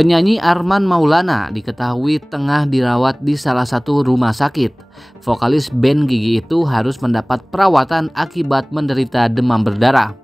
Penyanyi Arman Maulana diketahui tengah dirawat di salah satu rumah sakit. Vokalis band Gigi itu harus mendapat perawatan akibat menderita demam berdarah.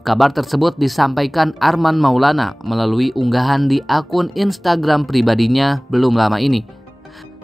Kabar tersebut disampaikan Arman Maulana melalui unggahan di akun Instagram pribadinya belum lama ini.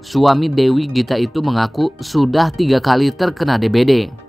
Suami Dewi Gita itu mengaku sudah tiga kali terkena DBD.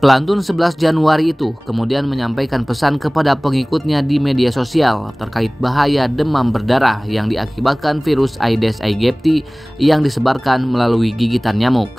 Pelantun 11 Januari itu kemudian menyampaikan pesan kepada pengikutnya di media sosial terkait bahaya demam berdarah yang diakibatkan virus Aedes aegypti yang disebarkan melalui gigitan nyamuk.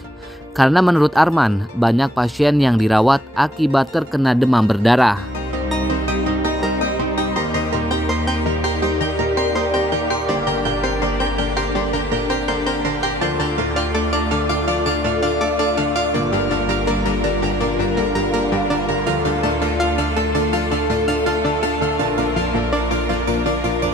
Karena menurut Arman, banyak pasien yang dirawat akibat terkena demam berdarah.